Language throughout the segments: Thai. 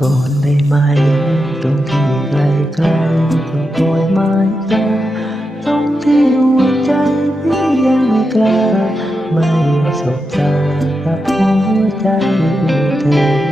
ก่อนได้ไหม ตรงที่ไกลไกลตรงโปรยไม้ตาตรงที่หัวใจพี่ยังไม่กล้า ไม่สบตากับหัวใจเธอ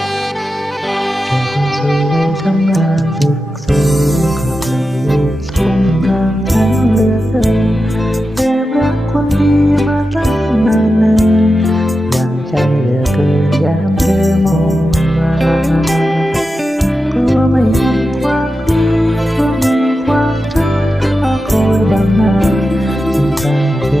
coração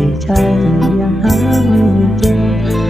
ที่ใจยังหาไม่เจอ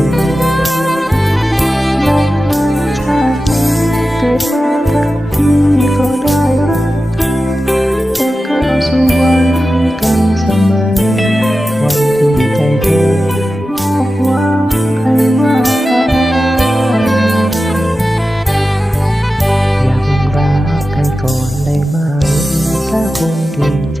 คงผิดใจ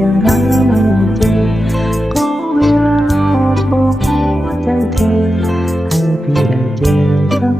ยังหาไม่เจอขอเวลาโลกบอกหัวใจเธอให้พี่ได้เจอ